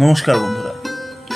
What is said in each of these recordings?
নমস্কার বন্ধুরা,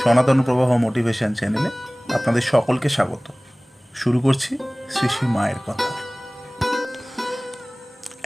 সনাতন প্রবাহ মোটিভেশন চ্যানেলে আপনাদের সকলকে স্বাগত। শুরু করছি শ্রী মায়ের কথা।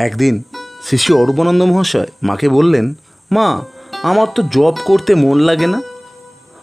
একদিন শ্রী অরূপানন্দ মহাশয় মাকে বললেন, মা, আমার তো জব করতে মন লাগে না।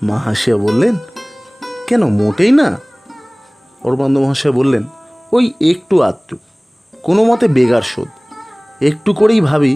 মা হাসিয়া বললেন, কেন, মোটেই না? অরূপানন্দ মহাশয় বললেন, ওই একটু আধটু, কোনো মতে বেগার শোধ। একটু করেই ভাবি,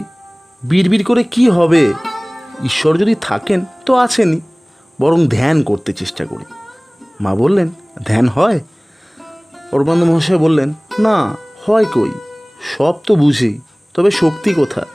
বিড়বিড় করে কি হবে? ঈশ্বর যদি থাকেন, তো আছেনই। বরং ধ্যান করতে চেষ্টা করি। মা বললেন, ধ্যান হয়? অরূপানন্দ মহাশয় বললেন, না, হয় কই? সব তো বুঝি, তবে শক্তি কোথা?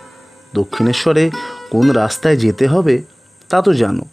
দক্ষিণেশ্বরে কোন রাস্তায় যেতে হবে, তা তো জানো।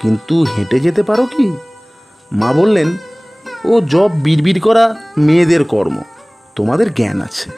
কিন্তু হেঁটে যেতে পারো কি? মা বললেন, ও জব বিড়বিড় করা মেয়েদের কর্ম, তোমাদের জ্ঞান আছে।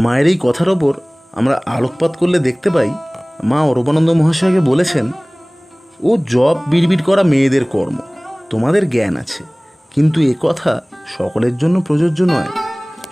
মায়ের এই কথার ওপর আমরা আলোকপাত করলে দেখতে পাই মা অরূপানন্দ মহাশয়কে বলেছেন, ও জব বিড়বিড় করা মেয়েদের কর্ম। তোমাদের জ্ঞান আছে, কিন্তু এ কথা সকলের জন্য প্রযোজ্য নয়।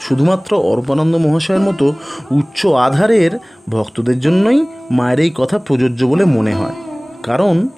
শুধুমাত্র অর্পানন্দ মহাশয়ের মতো উচ্চ আধারের ভক্তদের জন্যই মায়ের এই কথা প্রযোজ্য বলে মনে হয়। কারণ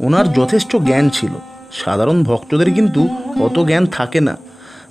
ওনার যথেষ্ট জ্ঞান ছিল। সাধারণ ভক্তদের কিন্তু অত জ্ঞান থাকে না।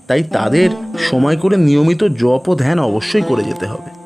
তাই তাদের সময় করে নিয়মিত জপ ও ধ্যান অবশ্যই করে যেতে হবে।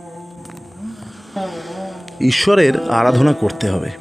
ঈশ্বরের আরাধনা করতে হবে।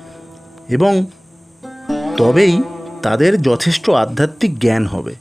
এবং তবেই তাদের যথেষ্ট আধ্যাত্মিক জ্ঞান হবে।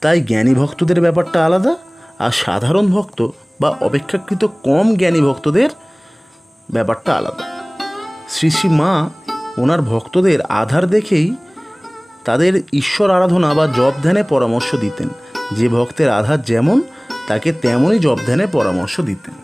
তাই জ্ঞানী ভক্তদের ব্যাপারটা আলাদা, আর সাধারণ ভক্ত বা অপেক্ষাকৃত কম জ্ঞানী ভক্তদের ব্যাপারটা আলাদা। শ্রী শ্রী মা ওনার ভক্তদের আধার দেখেই তাদের ঈশ্বর আরাধনা বা জপ ধ্যানে পরামর্শ দিতেন। যে ভক্তের আধার যেমন, তাকে তেমনই জপ ধ্যানে পরামর্শ দিতেন।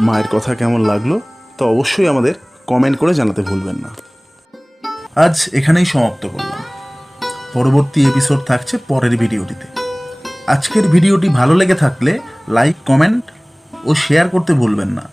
মায়ের কথা কেমন লাগল তা অবশ্যই আমাদের কমেন্ট করে জানাতে ভুলবেন না। আজ এখানেই সমাপ্ত করলাম। পরবর্তী এপিসোড থাকছে পরের ভিডিওটিতে। আজকের ভিডিওটি ভালো লেগে থাকলে লাইক কমেন্ট ও শেয়ার করতে ভুলবেন না।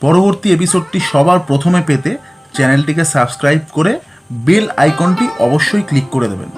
পরবর্তী এপিসোডটি সবার প্রথমে পেতে চ্যানেলটিকে সাবস্ক্রাইব করে বেল আইকনটি অবশ্যই ক্লিক করে দেবেন।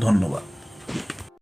ধন্যবাদ।